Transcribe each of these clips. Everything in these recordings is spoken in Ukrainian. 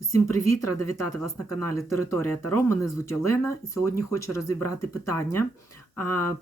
Всім привіт! Рада вітати вас на каналі Територія Таро. Мене звуть Олена. І сьогодні хочу розібрати питання,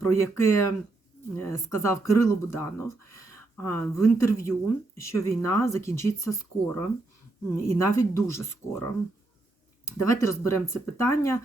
про яке е, сказав Кирило Буданов в інтерв'ю, що війна закінчиться скоро і навіть дуже скоро. Давайте розберемо це питання.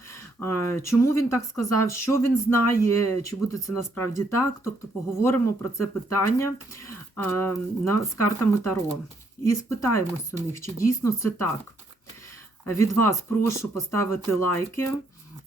Чому він так сказав, що він знає, чи буде це насправді так. Тобто поговоримо про це питання з картами Таро. І спитаємось у них, чи дійсно це так. Від вас прошу поставити лайки,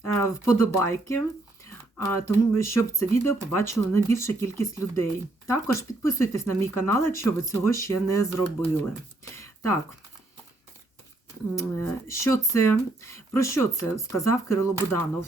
е, вподобайки, тому щоб це відео побачило найбільша кількість людей. Також підписуйтесь на мій канал, якщо ви цього ще не зробили. Так, е, що це? Про що це сказав Кирило Буданов?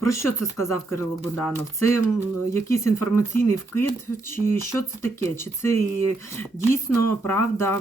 Про що це сказав Кирило Буданов? Це якийсь інформаційний вкид, чи що це таке? Чи це і дійсно правда?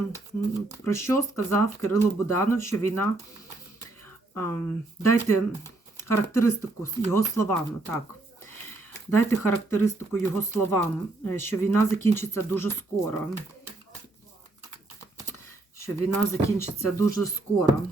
Про що сказав Кирило Буданов, що війна? Дайте характеристику його словам. Так. Дайте характеристику його словам, е, що війна закінчиться дуже скоро. Що війна закінчиться дуже скоро.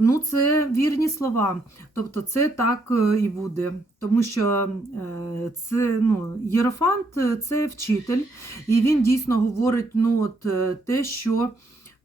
Ну, це вірні слова. Тобто, це так е, і буде. Тому що е, це ну, Єрофант е, це вчитель, і він дійсно говорить ну, от, те, що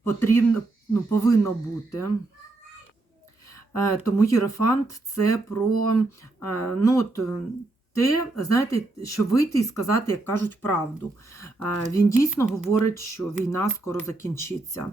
потрібно, ну, повинно бути. Тому Єрофант це про ну, от, те, знаєте, що вийти і сказати, як кажуть, правду. Він дійсно говорить, що війна скоро закінчиться.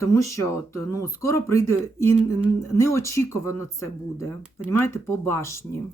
Тому що от, ну, скоро прийде і неочікувано це буде. Понімаєте, по башні.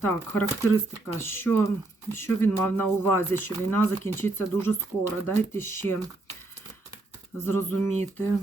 Так, характеристика. Що, що він мав на увазі? Що війна закінчиться дуже скоро. Дайте ще зрозуміти.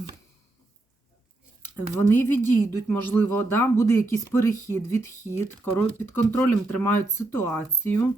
Вони відійдуть, можливо, да? буде якийсь перехід, відхід, під контролем тримають ситуацію,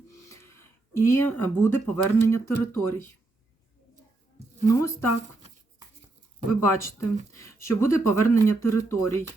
і буде повернення територій. Ну, ось так. Ви бачите, що буде повернення територій.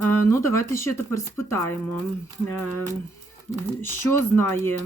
Е, Ну, давайте ще тепер спитаємо, е, що знає.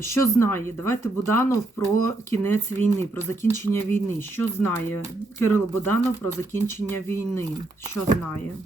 Що знає? Давайте Буданов про кінець війни, про закінчення війни. Що знає Кирило Буданов про закінчення війни? Що знає?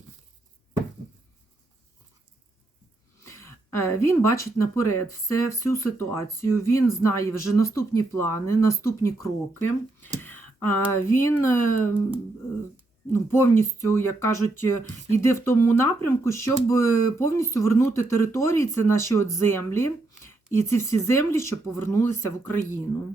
Він бачить наперед все, всю ситуацію, він знає вже наступні плани, наступні кроки. Він е, ну, повністю, як кажуть, е, йде в тому напрямку, щоб е, повністю вернути території, це наші от землі, і ці всі землі, щоб повернулися в Україну.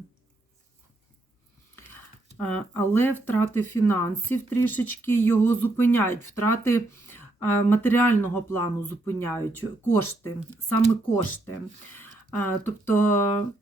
Е, Але втрати фінансів трішечки його зупиняють, втрати е, матеріального плану зупиняють, кошти, саме кошти. Е, Тобто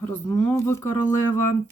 розмови королева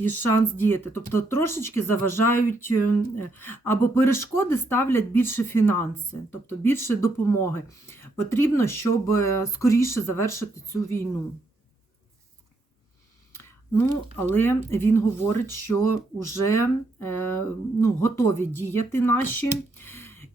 і шанс діяти. Тобто трошечки заважають е, або перешкоди ставлять більше фінанси, тобто більше допомоги. Потрібно, щоб е, скоріше завершити цю війну. Ну, але він говорить, що вже е, ну, готові діяти наші.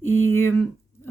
І, е,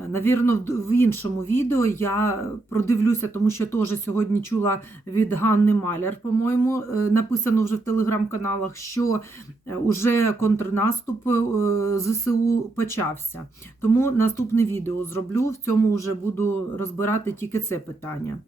навірно, в- іншому відео я продивлюся, тому що теж сьогодні чула від Ганни Маляр, по-моєму, е, написано вже в телеграм-каналах, що е, уже контрнаступ е, ЗСУ почався. Тому наступне відео зроблю, в цьому вже буду розбирати тільки це питання.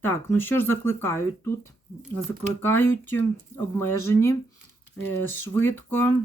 Так, ну що ж закликають тут? Закликають обмежені е, швидко.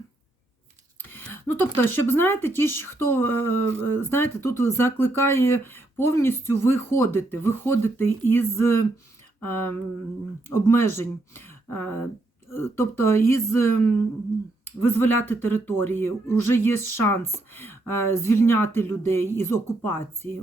Ну, тобто, щоб, знаєте, ті, хто, е, е, знаєте, тут закликає повністю виходити, виходити із е, обмежень, тобто із визволяти території, вже є шанс звільняти людей із окупації.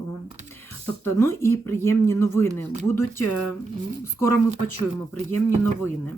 Тобто, ну і приємні новини. Будуть, е, скоро ми почуємо приємні новини.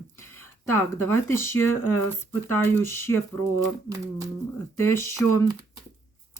Так, давайте ще е, спитаю ще про те, що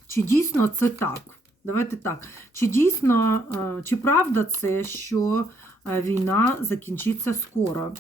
чи дійсно це так. Давайте так. Чи дійсно, е, чи правда це, що війна закінчиться скоро,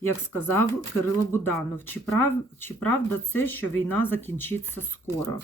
як сказав Кирило Буданов? Чи, прав, чи правда це, що війна закінчиться скоро?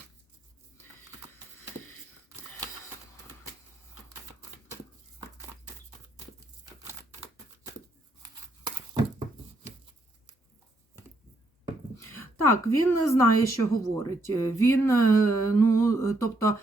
Так, він знає, що говорить. Він, е, ну, тобто,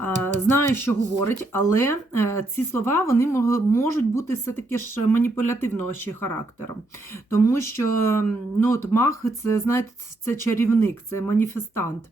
е, знає, що говорить, але е, ці слова вони можуть бути все-таки ж маніпулятивного ще характеру. Тому що ну, от мах це, знаєте, це чарівник, це маніфестант.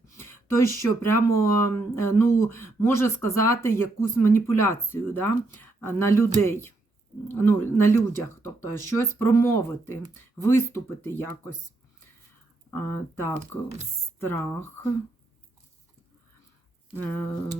Той, що прямо е, ну, може сказати якусь маніпуляцію да, на людей, ну, на людях, тобто щось промовити, виступити якось. Так, страх. Е,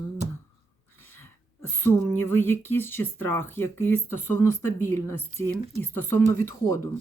Сумніви якісь чи страх якийсь стосовно стабільності і стосовно відходу.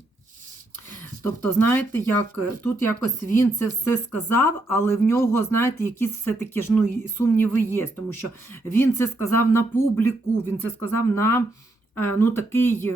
Тобто, знаєте, як тут якось він це все сказав, але в нього, знаєте, якісь все-таки ж ну, сумніви є, тому що він це сказав на публіку, він це сказав на е, ну, такий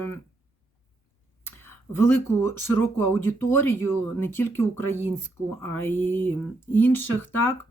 велику широку аудиторію, не тільки українську, а й інших так,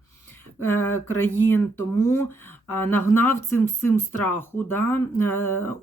е, країн. Тому е, нагнав цим всім страху, да, е,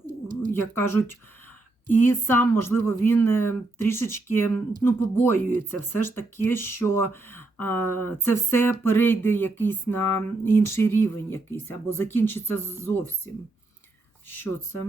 як кажуть, і сам, можливо, він трішечки ну, побоюється, все ж таки, що це все перейде якийсь на інший рівень, якийсь, або закінчиться зовсім. Що це?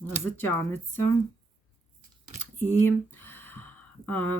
Затягнеться. І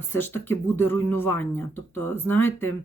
все ж таки буде руйнування. Тобто, знаєте,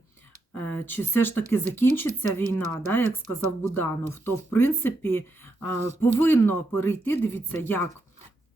е, чи все ж таки закінчиться війна, да, як сказав Буданов, то в принципі е, повинно перейти, дивіться, як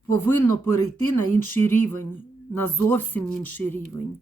повинно перейти на інший рівень, на зовсім інший рівень.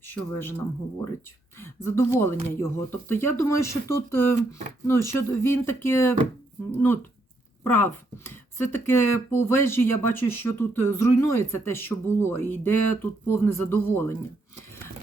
Що вежа нам говорить? Задоволення його. Тобто, я думаю, що тут е, ну, що він таки ну, прав. Все-таки по вежі я бачу, що тут е, зруйнується те, що було, і йде тут повне задоволення.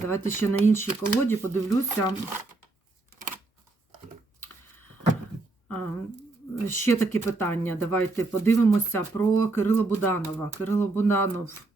Давайте ще на іншій колоді подивлюся. Ще таке питання. Давайте подивимося про Кирила Буданова. Кирило Буданов.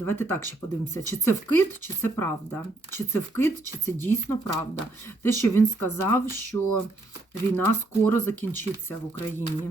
Давайте так ще подивимося, чи це вкид, чи це правда. Чи це вкид, чи це дійсно правда. Те, що він сказав, що війна скоро закінчиться в Україні.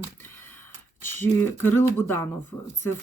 Чи Кирило Буданов це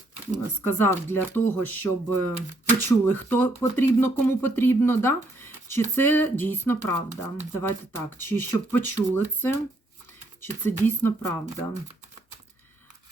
сказав для того, щоб е, почули, хто потрібно, кому потрібно, да? чи це дійсно правда? Давайте так. Чи щоб почули це, чи це дійсно правда?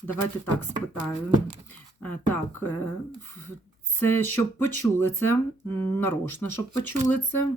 Давайте так спитаю. Е, Так, е, це щоб почули це, нарочно, щоб почули це.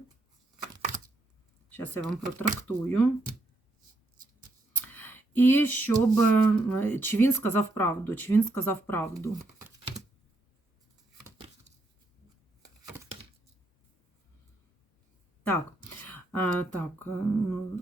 Зараз я вам протрактую. І щоб, е, чи він сказав правду, чи він сказав правду. Так, е, так, е, ну,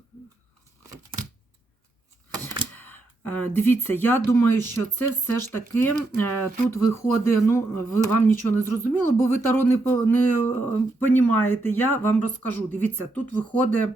Дивіться, я думаю, що це все ж таки е, тут виходить, ну, ви вам нічого не зрозуміло, бо ви таро не, не е, понімаєте. Я вам розкажу. Дивіться, тут виходить,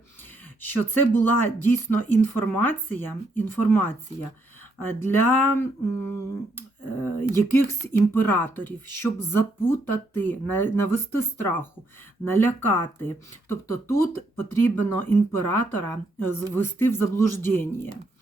що це була дійсно інформація, інформація е, для е, якихось імператорів, щоб запутати, навести страху, налякати. Тобто тут потрібно імператора е, ввести в заблуждення е,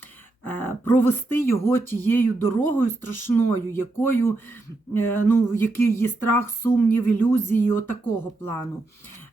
провести його тією дорогою страшною, якою, е, ну, в якій є страх, сумнів, ілюзії, отакого плану.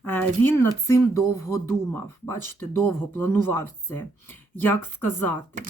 Е, Він над цим довго думав. Бачите, довго планував це, як сказати.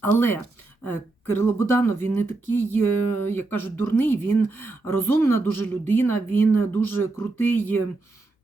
Але е, Кирило Буданов, він не такий, е, як кажуть, дурний, він розумна дуже людина, він дуже крутий е,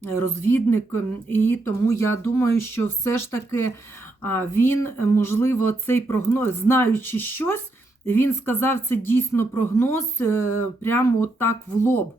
розвідник. І тому я думаю, що все ж таки він, е, можливо, цей прогноз, знаючи щось, він сказав це дійсно прогноз е, прямо от так в лоб,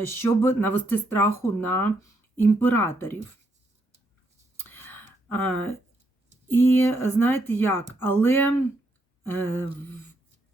е, щоб навести страху на імператорів. І знаєте як, але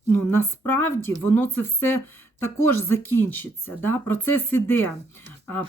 ну, насправді воно це все також закінчиться. Да? Процес іде,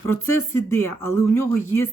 процес іде, але у нього є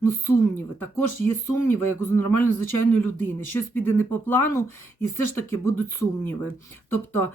ну, сумніви. Також є сумніви, як у нормальної звичайної людини. Щось піде не по плану, і все ж таки будуть сумніви. Тобто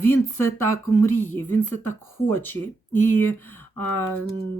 він це так мріє, він це так хоче. І,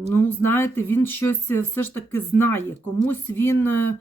ну, знаєте, він щось все ж таки знає. Комусь він. е,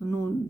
Ну,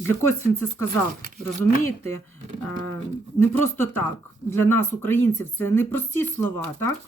Для когось він це сказав, розумієте? Е, Не просто так. Для нас, українців, це не прості слова, так?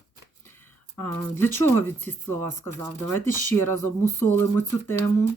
Для чого він ці слова сказав? Давайте ще раз обмусолимо цю тему.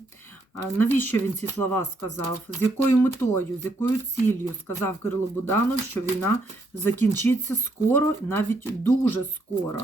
Навіщо він ці слова сказав? З якою метою, з якою ціллю сказав Кирило Буданов, що війна закінчиться скоро, навіть дуже скоро.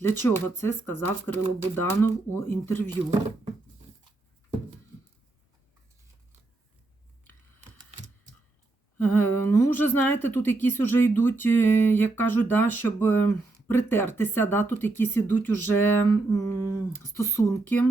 Для чого це сказав Кирило Буданов у інтерв'ю? Е, Ну, вже знаєте, тут якісь уже йдуть, е, як кажуть, да, щоб притертися, да, тут якісь йдуть уже стосунки.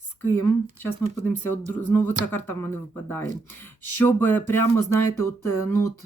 З ким? Зараз ми подивимося, от знову ця карта в мене випадає. Щоб е, прямо, знаєте, от, е, ну, от,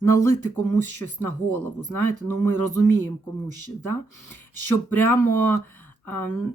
налити комусь щось на голову. Знаєте, ну ми розуміємо комусь, да? щоб прямо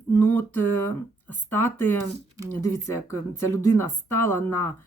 ну, от, е, стати, дивіться, як ця людина стала на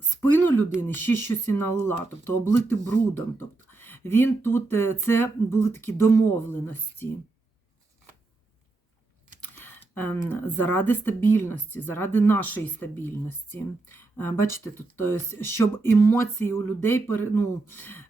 спину людини, ще щось і налила, тобто облити брудом. Тобто, він тут, е, це були такі домовленості. Ем, заради стабільності, заради нашої стабільності. Е, Бачите, тут, то есть, щоб емоції у людей пере, ну,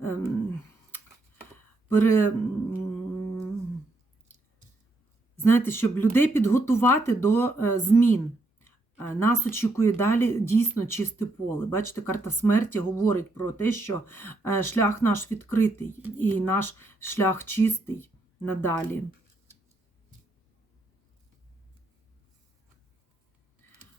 ем, пере, знаєте, щоб людей підготувати до е, змін. Нас очікує далі дійсно чисте поле. Бачите, карта смерті говорить про те, що е, шлях наш відкритий і наш шлях чистий надалі.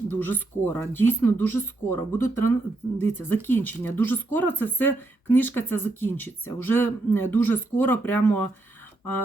Дуже скоро, дійсно дуже скоро. Тран... дивіться, закінчення. Дуже скоро це все, книжка ця закінчиться. Уже е, дуже скоро прямо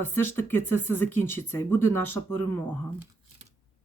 все ж таки це все закінчиться і буде наша перемога.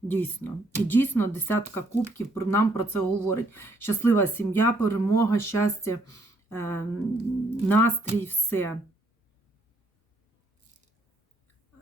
Дійсно. І дійсно десятка кубків нам про це говорить. Щаслива сім'я, перемога, щастя, е, настрій, все.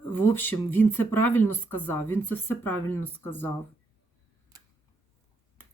В общем, він це правильно сказав. Він це все правильно сказав.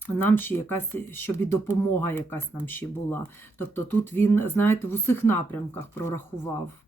Нам ще якась, щоб і допомога якась нам ще була. Тобто тут він, знаєте, в усіх напрямках прорахував.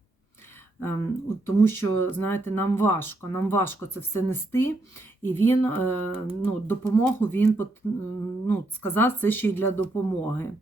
Ем, Тому що, знаєте, нам важко, нам важко це все нести, і він е, ну, допомогу він ну, сказав це ще й для допомоги.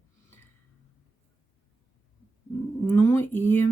Ну і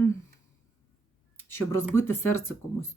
щоб розбити серце комусь.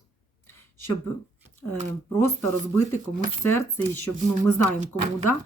Щоб е, просто розбити комусь серце, і щоб ну, ми знаємо кому, да?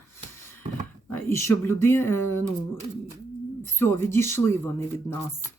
і щоб люди, е, ну, все, відійшли вони від нас.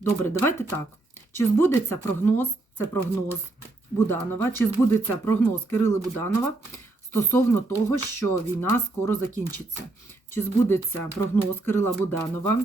Добре, давайте так. Чи збудеться прогноз, це прогноз Буданова, чи збудеться прогноз Кирили Буданова стосовно того, що війна скоро закінчиться? Чи збудеться прогноз Кирила Буданова,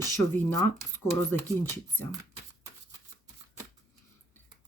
що війна скоро закінчиться?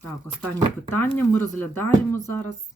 Так, останнє питання ми розглядаємо зараз.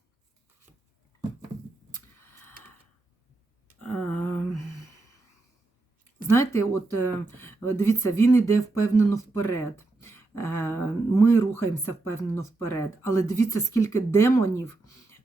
Е, Знаєте, от е, дивіться, він йде впевнено вперед. Е, Ми рухаємося впевнено вперед. Але дивіться, скільки демонів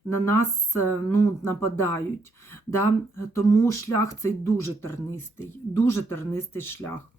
на нас е, ну, нападають. Да? Тому шлях цей дуже тернистий, дуже тернистий шлях.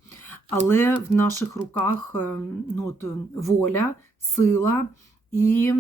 Але в наших руках е, ну, от, воля, сила і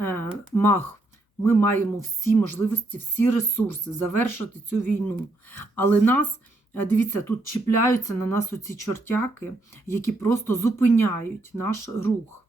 е, маг. Ми маємо всі можливості, всі ресурси завершити цю війну. Але нас, дивіться, тут чіпляються на нас оці чортяки, які просто зупиняють наш рух.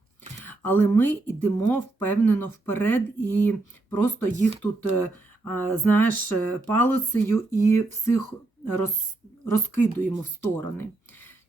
Але ми йдемо впевнено вперед і просто їх тут, е, знаєш, е, палицею і всіх роз, розкидуємо в сторони.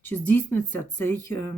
Чи здійсниться цей е, е,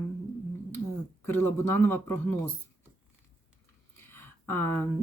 Кирила Бунанова прогноз?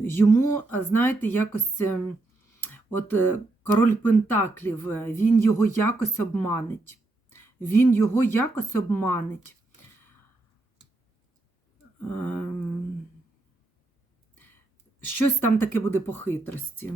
Йому, знаєте, якось е, от е, король Пентаклів, е, він його якось обманить. Він його якось обманить. Ем, Щось там таке буде по хитрості.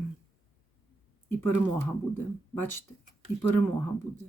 І перемога буде. Бачите? І перемога буде.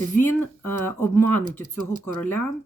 Він е, обманить оцього короля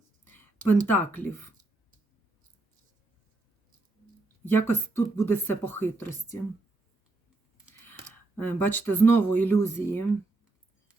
Пентаклів. Якось тут буде все по хитрості. Е, Бачите, знову ілюзії.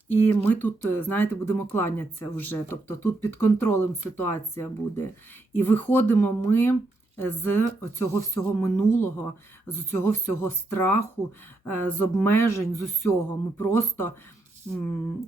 І ми тут, е, знаєте, будемо кланятися вже. Тобто тут під контролем ситуація буде. І виходимо ми з цього всього минулого, з цього всього страху, е, з обмежень, з усього. Ми просто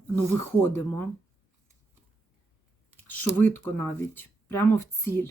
ну, виходимо швидко навіть, прямо в ціль.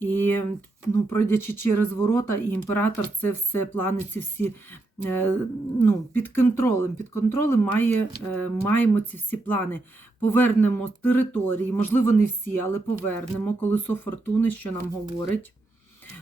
І ну, пройдячи через ворота, і імператор це все плани, ці всі е, ну, під контролем. Під контролем має, е, маємо ці всі плани. Повернемо території, можливо, не всі, але повернемо колесо фортуни, що нам говорить.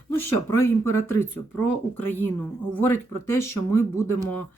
Ну що, про імператрицю, про Україну. Говорить про те, що ми будемо,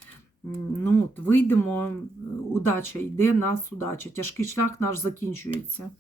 ну, от вийдемо, е, удача, йде нас удача. Тяжкий шлях наш закінчується.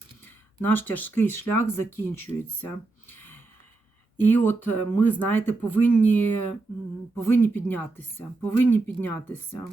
Наш тяжкий шлях закінчується. І от е, ми, знаєте, повинні, повинні піднятися. Повинні піднятися.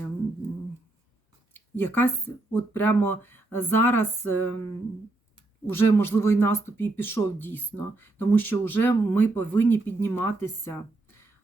Ем, Якась от прямо зараз ем, уже, можливо, і наступ і пішов дійсно, тому що вже ми повинні підніматися.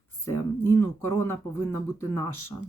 Все. І ну, корона повинна бути наша.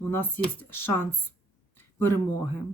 У нас є шанс перемоги.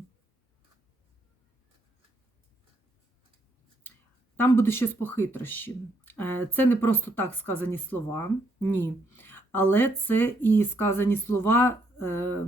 Там буде щось по хитрощі. Е, Це не просто так сказані слова, ні. Але це і сказані слова е, е,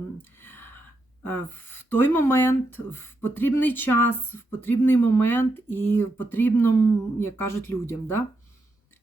в той момент, в потрібний час, в потрібний момент і в потрібному, як кажуть людям. Да?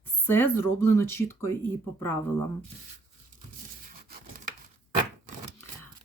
Все зроблено чітко і по правилам.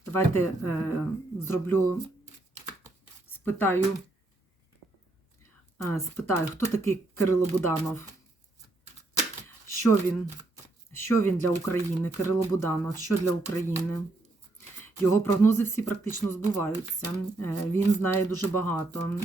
Давайте е, зроблю, спитаю. Спитаю, хто такий Кирило Буданов? Що він? Що він для України? Кирило Буданов, що для України? Його прогнози всі практично збуваються. Е, Він знає дуже багато.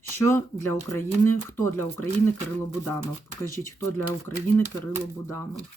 Що для України? Хто для України Кирило Буданов? Покажіть, хто для України Кирило Буданов?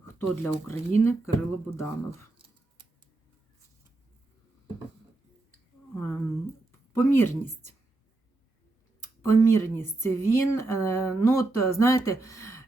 Хто для України Кирило Буданов? Ем, Помірність помірність. Він, е, ну от, знаєте,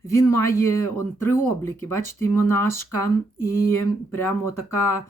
він має он, три обліки. Бачите, і монашка, і прямо така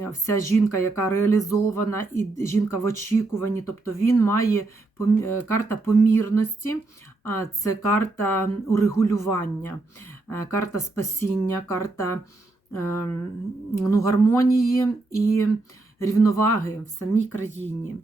е, вся жінка, яка реалізована, і жінка в очікуванні. Тобто він має е, карта помірності, це карта урегулювання, карта спасіння, карта ну, гармонії і рівноваги в самій країні.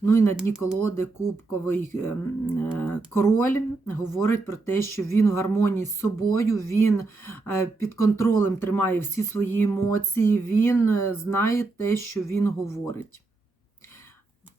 Ну і на дні колоди Кубковий е, е, король говорить про те, що він в гармонії з собою, він е, під контролем тримає всі свої емоції, він знає те, що він говорить.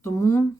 Тому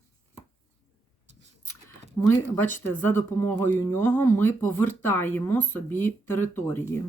ми, бачите, за допомогою нього ми повертаємо собі території.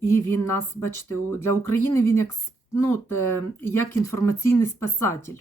І він нас, бачите, для України він як ну, як інформаційний спасатель.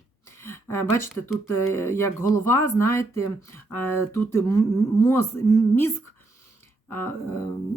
Е, бачите, тут е, як голова, знаєте, е, тут моз, мізк,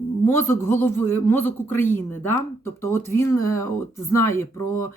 мозок голови, мозок України. Да? Тобто от він от, знає про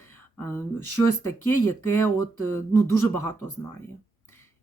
щось таке, яке от, ну, дуже багато знає.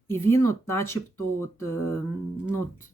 І він, от, начебто, от, ну, от,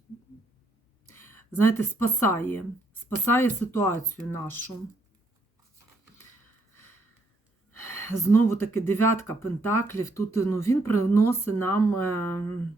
знаєте, спасає, спасає ситуацію нашу. Знову таки дев'ятка пентаклів. Тут ну, він приносить нам е,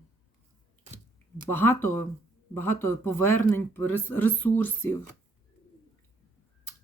багато, багато повернень, ресурсів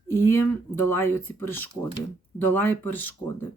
і долає ці перешкоди. Долає перешкоди.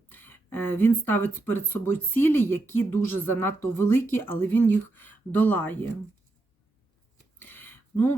Е, він ставить перед собою цілі, які дуже занадто великі, але він їх долає. Ну,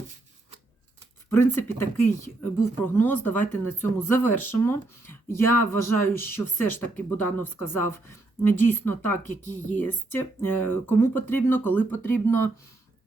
принципі, такий був прогноз. Давайте на цьому завершимо. Я вважаю, що все ж таки Буданов сказав дійсно так, як і є. Е, кому потрібно, коли потрібно.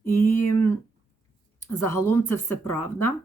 І загалом це все правда.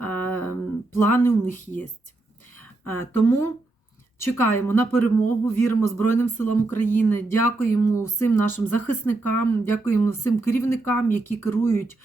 Е, плани у них є. Е, тому. Чекаємо на перемогу, віримо Збройним силам України. Дякуємо всім нашим захисникам, дякуємо всім керівникам, які керують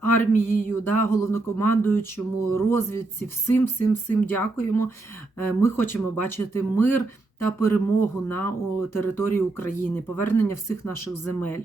армією, да, головнокомандуючому, розвідці. Всім, всім, всім дякуємо. Е, ми хочемо бачити мир та перемогу на території України, повернення всіх наших земель.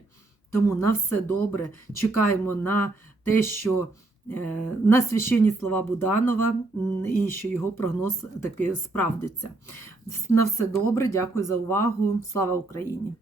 Тому на все добре. Чекаємо на те, що. Е, на священні слова Буданова і що його прогноз таки справдиться. На все добре, дякую за увагу. Слава Україні!